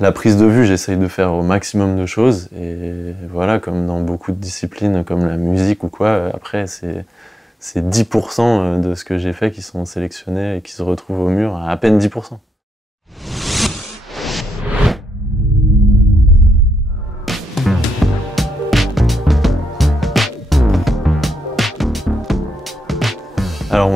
la prise de vue, j'essaye de faire au maximum de choses. Et voilà, comme dans beaucoup de disciplines, comme la musique ou quoi, après, c'est, c'est 10% de ce que j'ai fait qui sont sélectionnés et qui se retrouvent au mur, à peine 10%.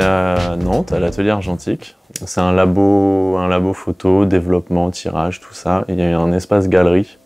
À Nantes, à l'atelier argentique. C'est un labo, un labo photo, développement, tirage, tout ça. il y a un espace galerie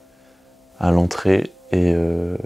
à l'entrée et, euh,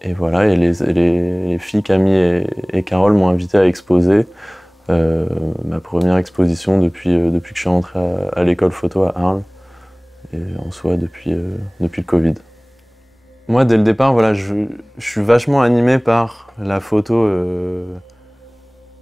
et voilà. Et les, filles Camille et, Carole m'ont invité à exposer euh, ma première exposition depuis, euh, depuis que je suis rentré à, l'école photo à Arles et en soi depuis, depuis le Covid. Moi, dès le départ, voilà, je, je suis vachement animé par la photo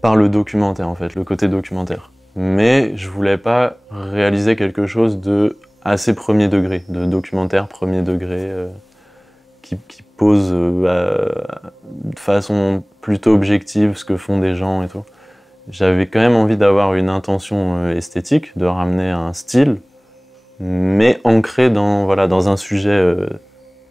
par le documentaire en fait, le côté documentaire. Mais je voulais pas réaliser quelque chose de assez premier degré, de documentaire premier degré, euh, qui, pose euh, de façon plutôt objective ce que font des gens et tout. J'avais quand même envie d'avoir une intention euh, esthétique, de ramener un style, mais ancré dans, voilà, dans un sujet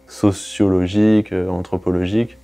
sociologique, anthropologique,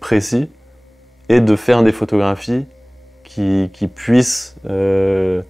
précis, et de faire des photographies qui, puissent euh,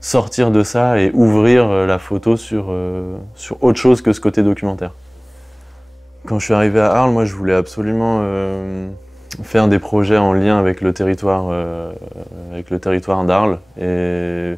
sortir de ça et ouvrir euh, la photo sur, euh, sur autre chose que ce côté documentaire. Quand je suis arrivé à Arles, moi je voulais absolument faire des projets en lien avec le territoire, avec le territoire d'Arles et,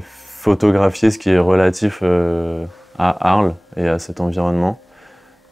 photographier ce qui est relatif à Arles et à cet environnement.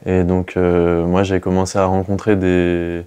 Et donc moi j'ai commencé à rencontrer des,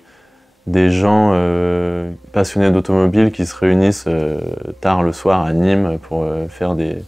des gens euh, passionnés d'automobile qui se réunissent euh, tard le soir à Nîmes pour euh, faire des,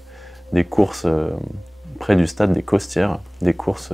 courses près du stade des Costières, des courses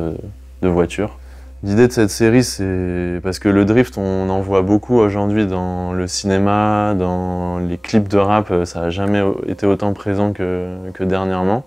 de voitures. L'idée de cette série, c'est parce que le drift, on en voit beaucoup aujourd'hui dans le cinéma, dans les clips de rap, ça n'a jamais été autant présent que dernièrement.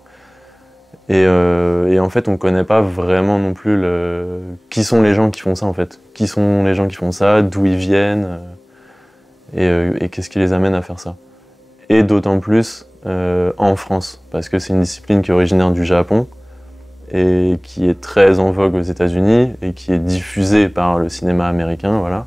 Euh, et, en fait, on ne connaît pas vraiment non plus qui sont les gens qui font ça en fait. Qui sont les gens qui font ça, d'où ils viennent, euh, euh, et, qu'est-ce qui les amène à faire ça. Et d'autant plus en France, parce que c'est une discipline qui est originaire du Japon et qui est très en vogue aux États-Unis et qui est diffusée par le cinéma américain, voilà,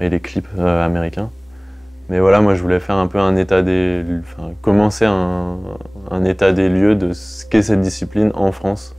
et les clips américains. Mais voilà, moi je voulais faire un peu un état des, enfin, commencer un, état des lieux de ce qu'est cette discipline en France.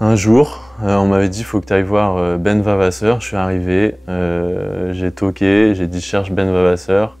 Un jour, euh, on m'avait dit faut que tu ailles voir euh, Ben Vavasseur. Je suis arrivé, euh, j'ai toqué, j'ai dit cherche Ben Vavasseur.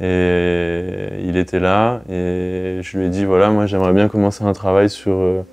Et il était là et je lui ai dit voilà, moi j'aimerais bien commencer un travail sur,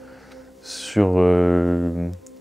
sur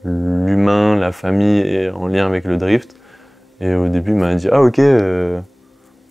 l'humain, la famille et en lien avec le drift. Et au début, il m'a dit ah ok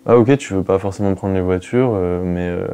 ah ok, tu veux pas forcément prendre les voitures, euh, mais euh,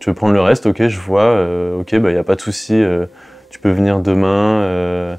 tu veux prendre le reste, ok, je vois, euh, ok, bah y a pas de souci, tu peux venir demain,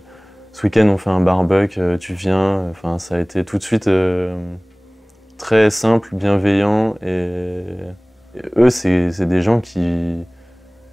ce week-end on fait un barbecue, tu viens, enfin ça a été tout de suite très simple, bienveillant, et, eux c'est des gens qui,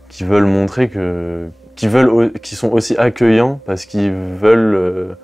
qui veulent montrer que, qui, veulent, qui sont aussi accueillants parce qu'ils veulent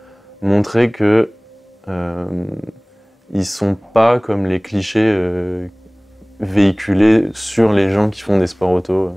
montrer que ils sont pas comme les clichés euh, véhiculés sur les gens qui font des sports auto.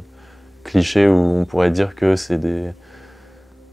clichés où on pourrait dire que c'est des,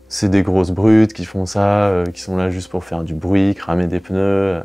c'est des grosses brutes qui font ça, euh, qui sont là juste pour faire du bruit, cramer des pneus, euh,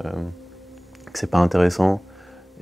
que c'est pas intéressant.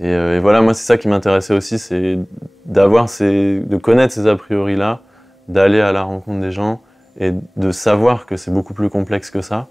Et, voilà, moi c'est ça qui m'intéressait aussi, c'est d'avoir de connaître ces a priori là, d'aller à la rencontre des gens et de savoir que c'est beaucoup plus complexe que ça.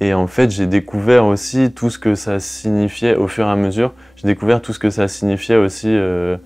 Et en fait, j'ai découvert aussi tout ce que ça signifiait au fur et à mesure. J'ai découvert tout ce que ça signifiait aussi euh,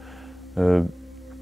euh,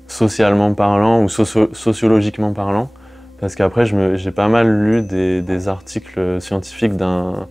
socialement parlant ou sociologiquement parlant. Parce qu'après, j'ai pas mal lu des, articles scientifiques d'un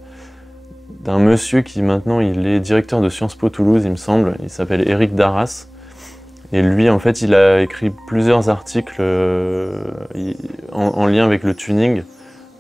monsieur qui maintenant il est directeur de Sciences Po Toulouse, il me semble. Il s'appelle Eric Darras. Et lui, en fait, il a écrit plusieurs articles euh, en, lien avec le tuning.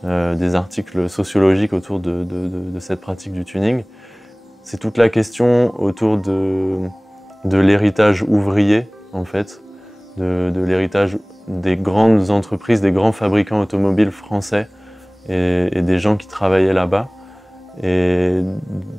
Euh, des articles sociologiques autour de, cette pratique du tuning. C'est toute la question autour de, l'héritage ouvrier, en fait, de, l'héritage des grandes entreprises, des grands fabricants automobiles français et, des gens qui travaillaient là-bas. Et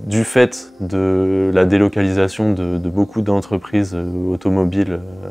du fait de la délocalisation de, beaucoup d'entreprises automobiles euh,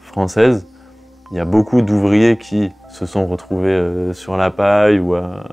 françaises, il y a beaucoup d'ouvriers qui se sont retrouvés euh, sur la paille ou à,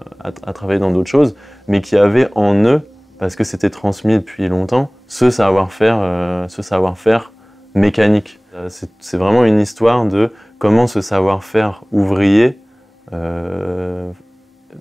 travailler dans d'autres choses, mais qui avaient en eux, parce que c'était transmis depuis longtemps, ce savoir-faire, euh, ce savoir-faire mécanique. Euh, c'est vraiment une histoire de comment ce savoir-faire ouvrier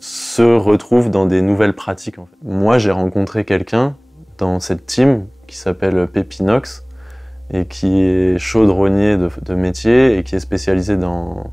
se retrouve dans des nouvelles pratiques. Moi, j'ai rencontré quelqu'un dans cette team qui s'appelle Pépinox, et qui est chaudronnier de, métier et qui est spécialisé dans,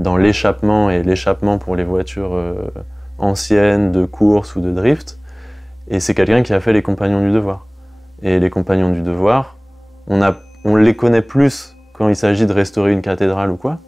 dans l'échappement et l'échappement pour les voitures euh, anciennes, de course ou de drift. Et c'est quelqu'un qui a fait les Compagnons du Devoir. Et les Compagnons du Devoir, on, a, on les connaît plus quand il s'agit de restaurer une cathédrale ou quoi,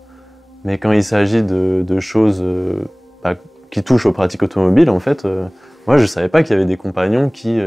mais quand il s'agit de, choses euh, bah, qui touchent aux pratiques automobiles, en fait, euh, moi je savais pas qu'il y avait des compagnons qui,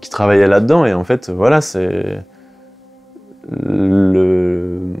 qui travaillaient là-dedans. Et en fait, voilà, c'est le,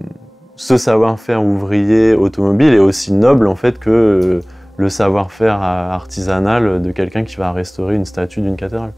ce savoir-faire ouvrier automobile est aussi noble en fait que le savoir-faire artisanal de quelqu'un qui va restaurer une statue d'une cathédrale.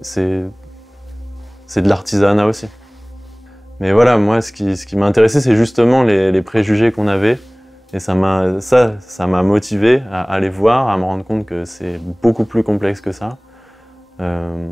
C'est de l'artisanat aussi. Mais voilà, moi, ce qui, ce qui m'a intéressé, c'est justement les, préjugés qu'on avait. Et ça m'a ça, ça motivé à aller voir, à me rendre compte que c'est beaucoup plus complexe que ça. Euh,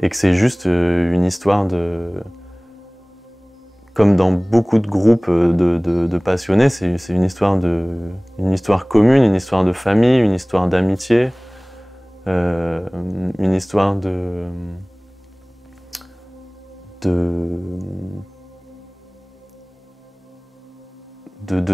et que c'est juste euh, une histoire de, comme dans beaucoup de groupes euh, de, passionnés, c'est une histoire, de, une histoire commune, une histoire de famille, une histoire d'amitié, euh, une histoire de, de,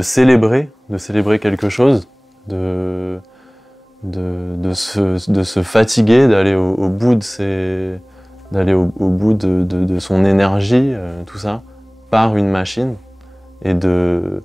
célébrer, de célébrer quelque chose, de, de, se, fatiguer, d'aller au, bout de d'aller au, bout de, son énergie, euh, tout ça par une machine et de,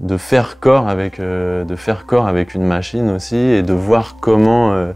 de, faire, corps avec, euh, de faire corps avec une machine aussi et de voir comment, euh,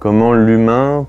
comment l'humain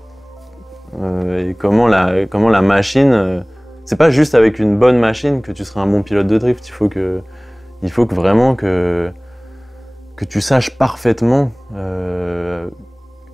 euh, et comment la, comment la machine. c'est pas juste avec une bonne machine que tu seras un bon pilote de drift. Il faut que, il faut que vraiment que, que tu saches parfaitement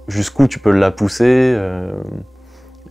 jusqu'où tu peux la pousser.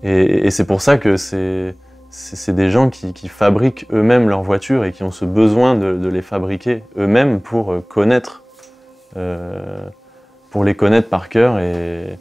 et c'est pour ça que c'est c'est des gens qui, fabriquent eux-mêmes leurs voitures et qui ont ce besoin de, les fabriquer eux-mêmes pour euh, connaître, euh, pour les connaître par cœur et,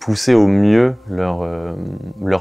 pousser au mieux leurs euh,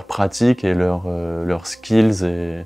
pratiques et leurs skills et,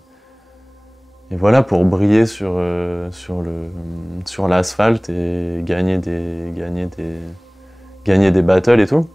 voilà pour briller sur, sur l'asphalte et gagner des, gagner, des, gagner des battles et tout.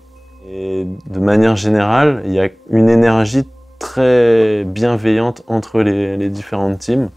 Et de manière générale, il y a une énergie très bienveillante entre les, différentes teams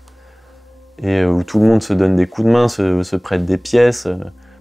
et où tout le monde se donne des coups de main, se, prête des pièces.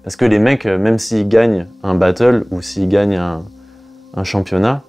Parce que les mecs, même s'ils gagnent un battle ou s'ils gagnent un, championnat,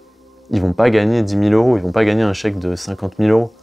ils vont pas gagner 10 000 euros, ils vont pas gagner un chèque de 50 000 euros.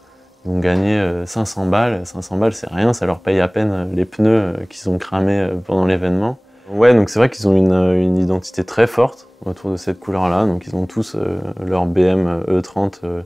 Ils vont gagner 500 euh, balles. 500 balles, c'est rien, ça leur paye à peine les pneus euh, qu'ils ont cramés euh, pendant l'événement. Ouais, donc c'est vrai qu'ils ont une, une, identité très forte autour de cette couleur-là. Donc ils ont tous leur BM E30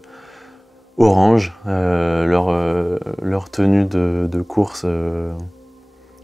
orange, euh, leur, euh, leur, tenue de, course euh,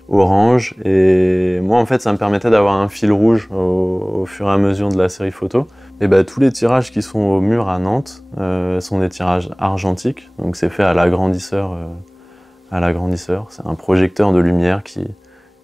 orange. Et moi, en fait, ça me permettait d'avoir un fil rouge au, fur et à mesure de la série photo. Et bah, tous les tirages qui sont au mur à Nantes sont des tirages argentiques. Donc c'est fait à l'agrandisseur. à l'agrandisseur. C'est un projecteur de lumière qui,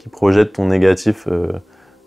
qui projette ton négatif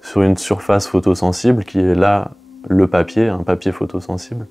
sur une surface photosensible qui est là le papier, un papier photosensible.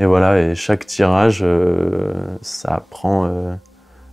Et voilà, et chaque tirage, euh, ça, prend, euh,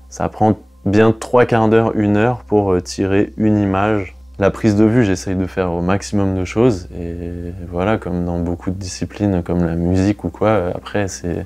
ça prend bien trois quarts d'heure, une heure pour euh, tirer une image. La prise de vue, j'essaye de faire au maximum de choses. Et voilà, comme dans beaucoup de disciplines comme la musique ou quoi, après, c'est,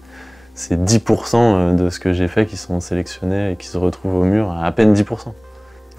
10% de ce que j'ai fait qui sont sélectionnés et qui se retrouvent au mur, à peine 10%.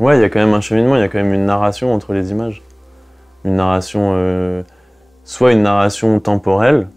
Ouais, il y a quand même un cheminement, il y a quand même une narration entre les images. Une narration, soit une narration temporelle,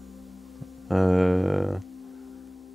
euh,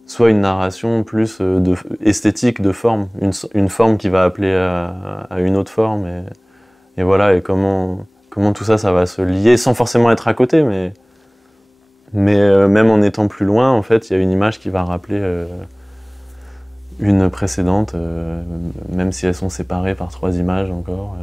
soit une narration plus euh, esthétique, de forme, une, forme qui va appeler à, une autre forme. Et, voilà, et comment, comment tout ça, ça va se lier sans forcément être à côté, mais, euh, même en étant plus loin, en fait, il y a une image qui va rappeler une précédente, même si elles sont séparées par trois images encore.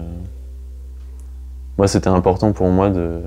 Moi, c'était important pour moi de,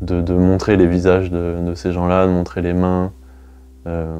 de, montrer les visages de, ces gens-là, de montrer les mains. Euh,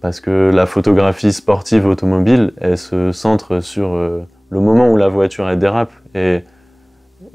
Parce que la photographie sportive automobile, elle se centre sur euh, le moment où la voiture elle dérape. Et,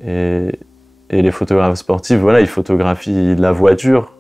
et, les photographes sportifs, voilà, ils photographient la voiture.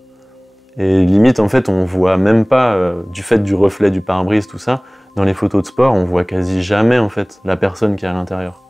Et limite, en fait, on voit même pas, euh, du fait du reflet du pare-brise, tout ça, dans les photos de sport, on voit quasi jamais, en fait, la personne qui est à l'intérieur.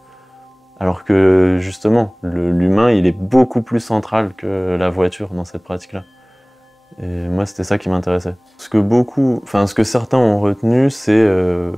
Alors que, justement, l'humain, il est beaucoup plus central que la voiture dans cette pratique-là. Et moi, c'était ça qui m'intéressait. Ce que beaucoup, enfin, ce que certains ont retenu, c'est euh,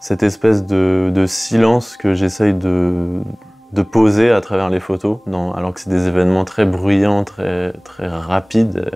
cette espèce de, silence que j'essaye de, poser à travers les photos, alors que c'est des événements très bruyants, très, très rapides.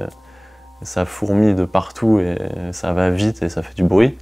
Ça fourmille de partout et ça va vite et ça fait du bruit.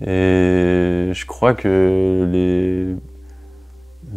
Et je crois que les,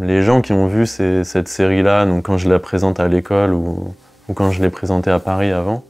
les gens qui ont vu cette série-là, donc quand je la présente à l'école ou, ou quand je l'ai présentée à Paris avant,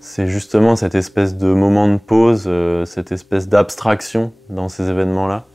c'est justement cette espèce de moment de pause, euh, cette espèce d'abstraction dans ces événements-là.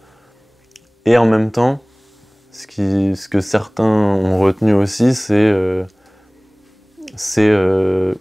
Et en même temps, ce, qui, ce, que certains ont retenu aussi, c'est euh, euh,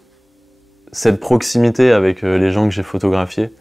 cette proximité avec euh, les gens que j'ai photographiés.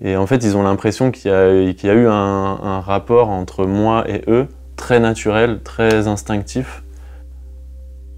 Et en fait, ils ont l'impression qu'il y, a eu un, rapport entre moi et eux, très naturel, très instinctif.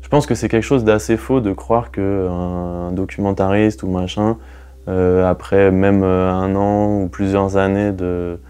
Je pense que c'est quelque chose d'assez faux de croire qu'un documentariste ou machin, euh, après même euh, un an ou plusieurs années de,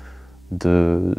de,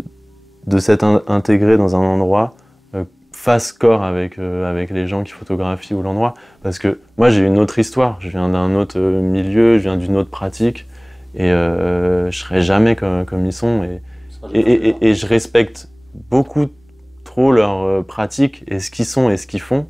de s'être intégré dans un endroit, fasse corps avec, euh, avec les gens qui photographient ou l'endroit. Parce que moi j'ai une autre histoire, je viens d'un autre milieu, je viens d'une autre pratique, et euh, je serai jamais comme, comme ils sont. Et, et, et, et, je respecte beaucoup trop leur pratique et ce qu'ils sont et ce qu'ils font.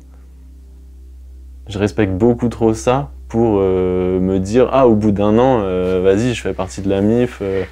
Je respecte beaucoup trop ça pour euh, me dire ah au bout d'un an euh, vas-y je fais partie de la MIF euh,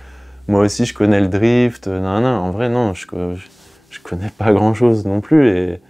moi aussi je connais le drift non non en vrai non je, je, je connais pas grand chose non plus et,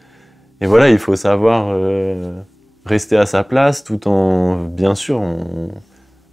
voilà il faut savoir rester à sa place tout en bien sûr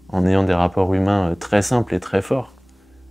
en, ayant des rapports humains très simples et très forts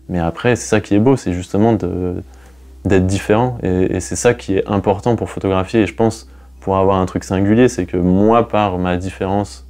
mais après c'est ça qui est beau c'est justement d'être différent et, c'est ça qui est important pour photographier et je pense pour avoir un truc singulier, c'est que moi, par ma différence,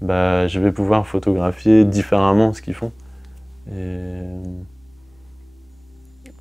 bah, je vais pouvoir photographier différemment ce qu'ils font. Et,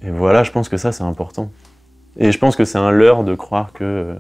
voilà, je pense que ça, c'est important. Et je pense que c'est un leurre de croire que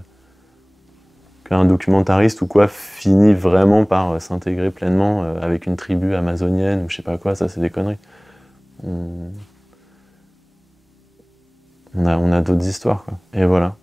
qu'un documentariste ou quoi finit vraiment par s'intégrer pleinement euh, avec une tribu amazonienne ou je sais pas quoi, ça c'est des conneries. On, a, on a d'autres histoires. Quoi. Et voilà.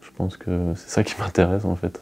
Je pense que c'est ça qui m'intéresse en fait.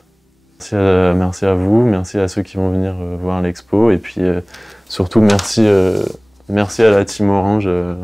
Merci à, merci à, vous, merci à ceux qui vont venir euh, voir l'expo et puis euh, surtout merci, euh, merci à la team Orange euh,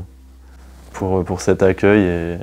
pour, pour cet accueil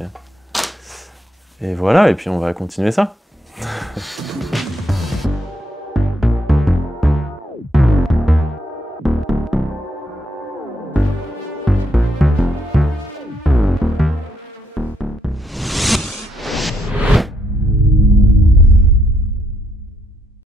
et voilà et puis on va continuer ça.